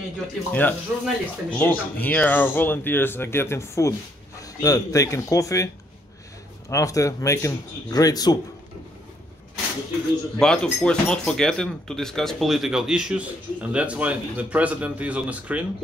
сегодня идет его Yeah. с журналистами. Look, Там here our volunteers are getting food, uh, taking coffee after making great soup. But of course, not forgetting to discuss political issues, and that's why the president is on the screen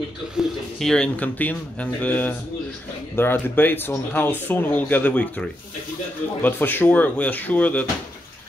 here in Canteen, and uh, there are debates on how soon we'll get the victory. But for sure, we are sure that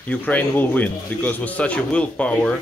Ukraine will win because with such a willpower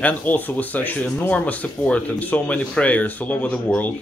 and also with such enormous support and so many prayers all over the world,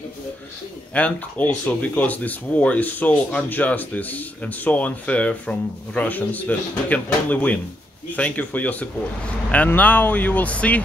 and also because this war is so unjust and so unfair from Russians that we can only win. Thank you for your support. And now you will see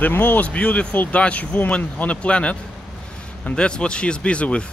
the most beautiful Dutch woman on the planet, and that's what she is busy with.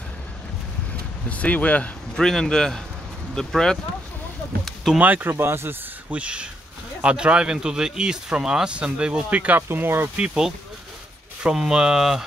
You see, we're bringing the the bread to microbuses which are driving to the east from us and they will pick up tomorrow people from uh,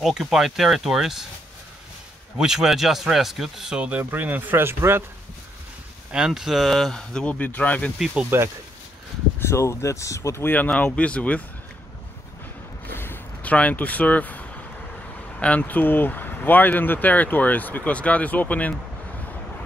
occupied territories which were just rescued. So they're bringing fresh bread and uh, they will be driving people back. So that's what we are now busy with trying to serve and to widen the territories because God is opening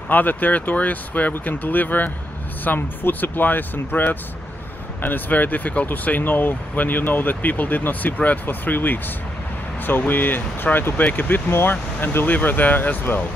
other territories where we can deliver some food supplies and breads and it's very difficult to say no when you know that people did not see bread for three weeks. So we try to bake a bit more and deliver there as well.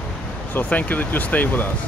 So thank you that you stay with us.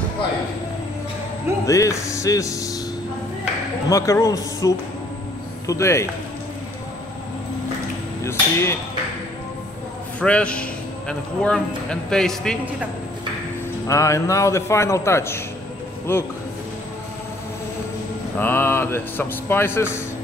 This is macaroon soup today. You see fresh and warm and tasty. Ah, and now the final touch. Look. Ah, the, some spices.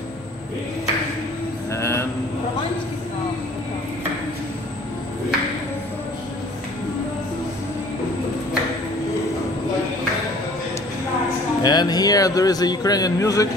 And and here there is a Ukrainian music.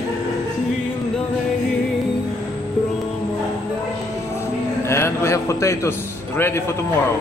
And we have potatoes ready for tomorrow.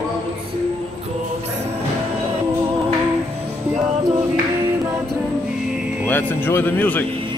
Let's enjoy the music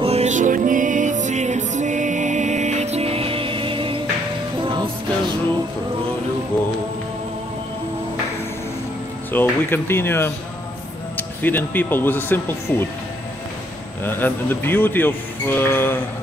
Лиш одній цім світі Розкажу про любов. So we continue feeding people with a simple food. Uh, and, and the beauty of, uh,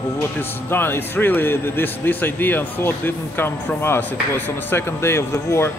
of what is done, it's really this, this idea and thought didn't come from us. It was on the second day of the war.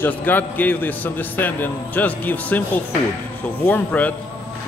Just God gave this understanding, just give simple food. So warm bread,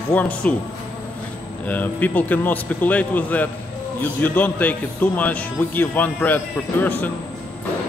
warm soup. Uh, people cannot speculate with that. You, you don't take it too much. We give one bread per person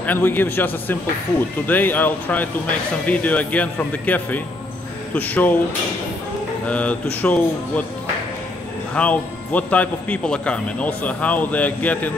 and we give just a simple food. Today I'll try to make some video again from the cafe to show uh, to show what how what type of people are coming, also how they're getting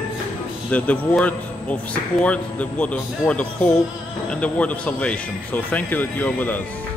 the, the word of support, the word of, word of hope, and the word of salvation. So thank you that you are with us.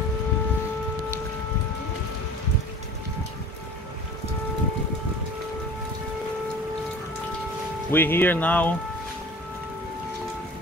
We hear now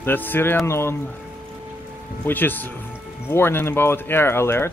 that Syrian on which is warning about air alert.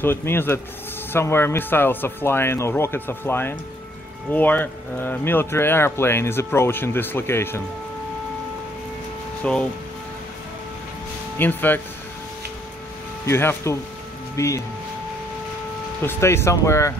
So it means that somewhere missiles are flying or rockets are flying or a military airplane is approaching this location. So in fact you have to be to stay somewhere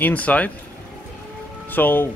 inside. So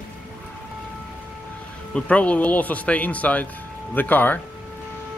we probably will also stay inside the car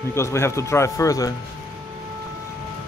because we have to drive further.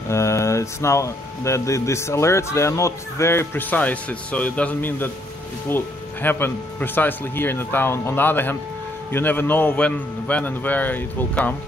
Uh, it's now that the, these alerts they are not very precise it's, so it doesn't mean that it will happen precisely here in the town. On the other hand you never know when when and where it will come.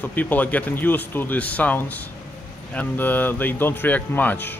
So people are getting used to these sounds and uh, they don't react much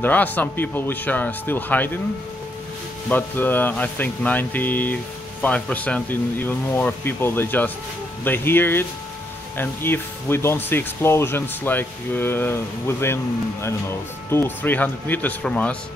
there are some people which are still hiding but uh, I think 95% in even more of people they just they hear it. And if we don't see explosions like uh, within I don't know two three hundred meters from us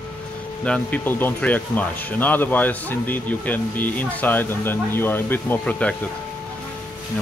then people don't react much. And otherwise indeed you can be inside and then you are a bit more protected.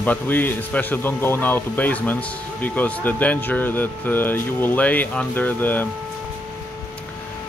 But we especially don't go now to basements because the danger that uh, you will lay under the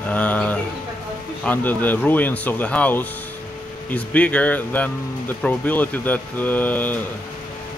uh, under the ruins of the house is bigger than the probability that uh,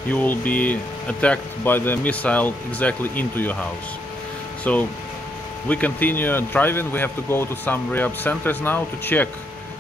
you will be attacked by the missile exactly into your house. So we continue driving. We have to go to some rehab centers now to check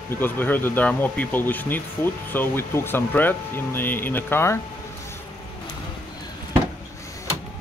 because we heard that there are more people which need food. So we took some bread in a, in a car.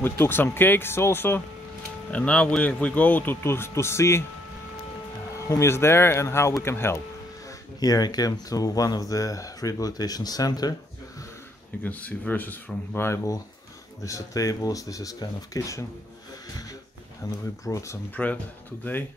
We took some cakes also, and now we, we go to, to, to see whom is there and how we can help. Here I came to one of the rehabilitation center. You can see verses from Bible. These are tables. This is kind of kitchen, and we brought some bread today,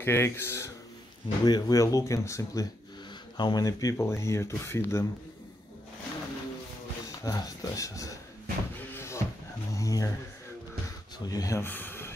cakes. We we are looking simply how many people are here to feed them. Ah, and here, so you have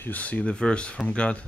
you see the verse from God,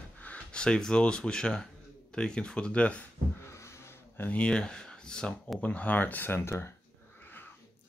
save those which are taken for the death. And here some open heart center.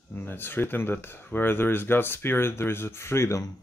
And it's written that where there is God's spirit there is freedom.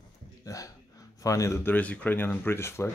Funny that there is Ukrainian and British flag.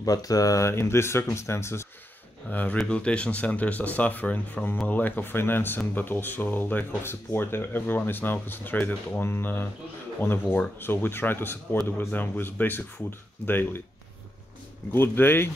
But uh, in these circumstances uh, rehabilitation centers are suffering from a lack of financing but also lack of support. Everyone is now concentrated on uh, on a war. So we try to support with them with basic food daily good day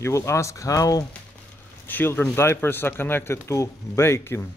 you will ask how children diapers are connected to baking.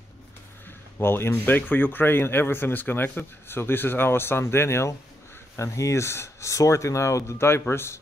Well, in Bake for Ukraine, everything is connected. So this is our son Daniel, and he is sorting out the diapers,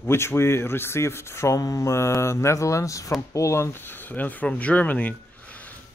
which we received from uh, Netherlands, from Poland, and from Germany.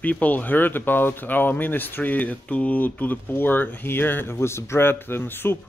People heard about our ministry to to the poor here with bread and soup,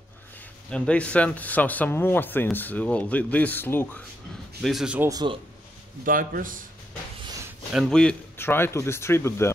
and they sent some some more things. Well, th this look, this is also diapers and we try to distribute them.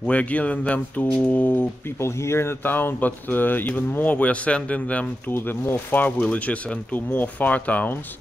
We're giving them to people here in the town, but uh, even more we are sending them to the more far villages and to more far towns,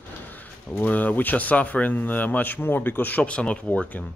uh, which are suffering uh, much more because shops are not working.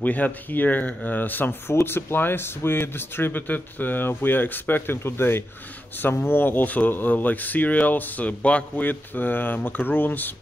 We had here uh, some food supplies we distributed. Uh, we are expecting today some more also uh, like cereals, buckwheat, macaroons,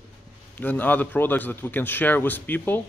and other products that we can share with people.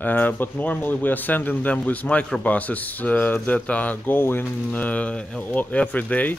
Uh, but normally we are sending them with microbuses uh, that are going uh, every day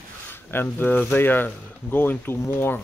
and uh, they are going to more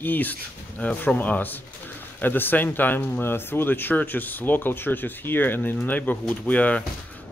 east uh, from us. At the same time, uh, through the churches, local churches here and in the neighborhood, we are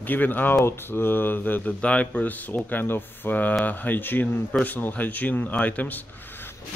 giving out the, the, diapers, all kind of hygiene, personal hygiene items.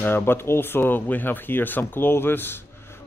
but also we have here some clothes,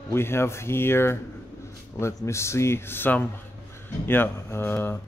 we have here let me see some yeah uh,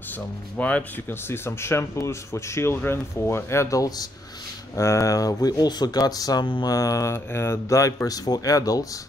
some wipes. You can see some shampoos for children for adults. Uh, we also got some uh, uh diapers for adults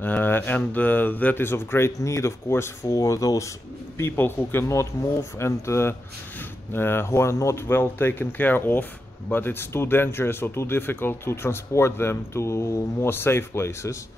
uh, and uh, that is of great need of course for those people who cannot move and who are not well taken care of but it's too dangerous or too difficult to transport them to more safe places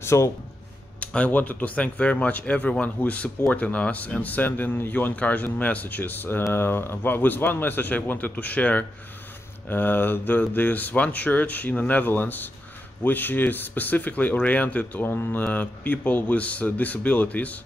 so I wanted to thank very much everyone who is supporting us and sending your encouraging messages. Uh, with one message I wanted to share, uh, the, there's one church in the Netherlands which is specifically oriented on uh, people with uh, disabilities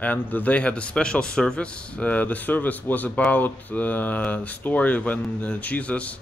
and they had a special service. Uh, the service was about a uh, story when Jesus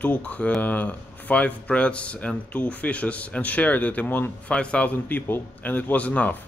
took five breads and two fishes and shared it among 5,000 people and it was enough.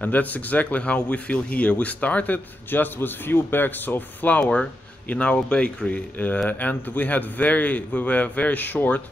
And that's exactly how we feel here. We started just with few bags of flour in our bakery uh, and we had very we were very short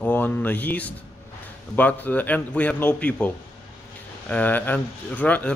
on yeast but uh, and we had no people. Uh, and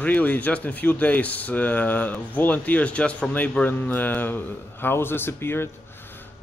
really just in few days uh, volunteers just from neighboring uh, houses appeared.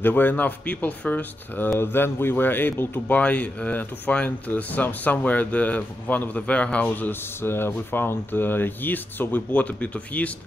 There were enough people first uh, then we were able to buy uh, to find uh, some somewhere the one of the warehouses uh, we found uh, yeast. So we bought a bit of yeast.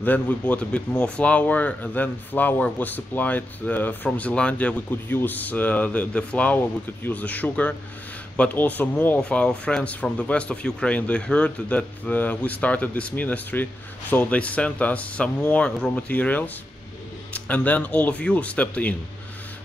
Then we bought a bit more flour. Then flour was supplied uh, from Zealandia. We could use the, the flour. We could use the sugar but also more of our friends from the west of Ukraine they heard that we started this ministry so they sent us some more raw materials. And then all of you stepped in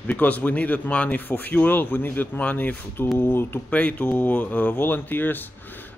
because we needed money for fuel we needed money to to pay to uh, volunteers.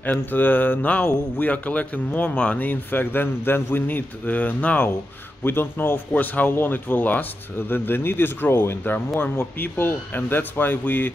And uh, now we are collecting more money. In fact than than we need uh, now. We don't know of course how long it will last. Uh, the, the need is growing. There are more and more people and that's why we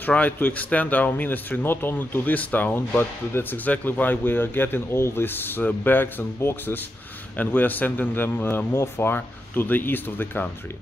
try to extend our ministry not only to this town but that's exactly why we are getting all these uh, bags and boxes and we are sending them uh, more far to the east of the country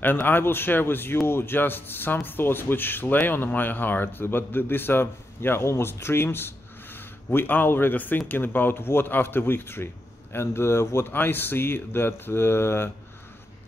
and I will share with you just some thoughts which lay on my heart but th these are yeah almost dreams we are already thinking about what after victory. And uh, what I see that uh,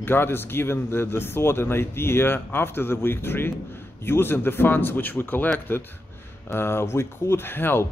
God is giving the, the thought and idea after the victory, using the funds which we collected, uh, we could help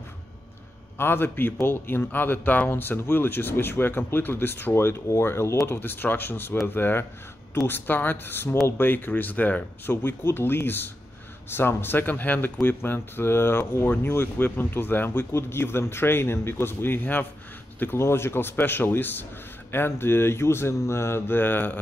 other people in other towns and villages which were completely destroyed or a lot of destructions were there to start small bakeries there. So we could lease some second-hand equipment uh, or new equipment to them. We could give them training because we have technological specialists and uh, using uh, the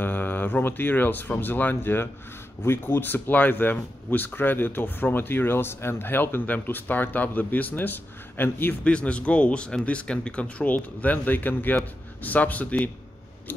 uh, raw materials from Zealandia we could supply them with credit of raw materials and helping them to start up the business. And if business goes and this can be controlled then they can get subsidy.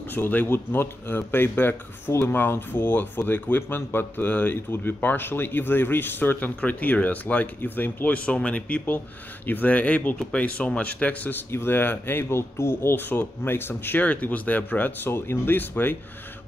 So they would not uh, pay back full amount for for the equipment but uh, it would be partially. If they reach certain criteria like if they employ so many people if they're able to pay so much taxes if they're able to also make some charity with their bread. So in this way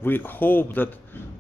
we hope that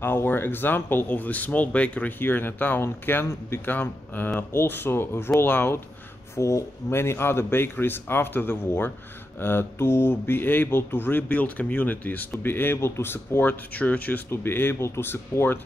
our example of the small bakery here in a town can become uh, also a rollout for many other bakeries after the war uh, to be able to rebuild communities, to be able to support churches, to be able to support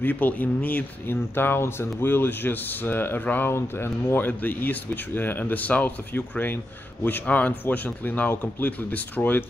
people in need in towns and villages uh, around and more at the east which uh, and the south of Ukraine which are unfortunately now completely destroyed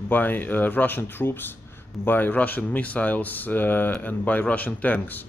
by uh, Russian troops by Russian missiles uh, and by Russian tanks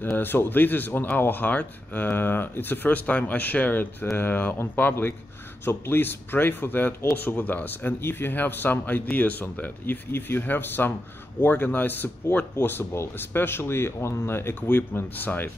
uh, so this is on our heart. Uh, it's the first time I share it on public. So please pray for that also with us. And if you have some ideas on that, if, if you have some organized support possible, especially on equipment side,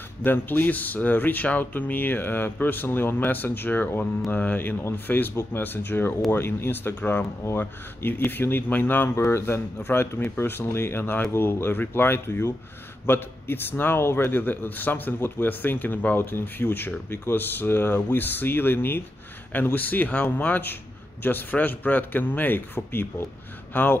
then please uh, reach out to me uh, personally on Messenger, on uh, in on Facebook Messenger, or in Instagram. Or if, if, you need my number, then write to me personally, and I will reply to you but it's now already the, something what we're thinking about in future because uh, we see the need and we see how much just fresh bread can make for people how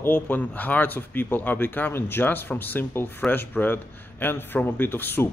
open hearts of people are becoming just from simple fresh bread and from a bit of soup.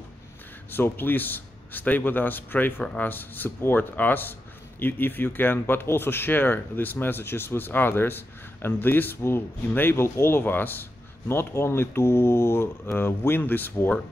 So please stay with us pray for us support us if you can but also share these messages with others. And this will enable all of us not only to uh, win this war,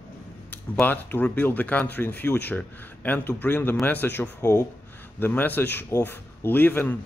but to rebuild the country in future and to bring the message of hope, the message of living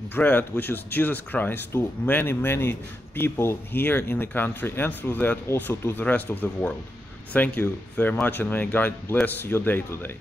bread, which is Jesus Christ, to many, many people here in the country and through that also to the rest of the world. Thank you very much and may God bless your day today.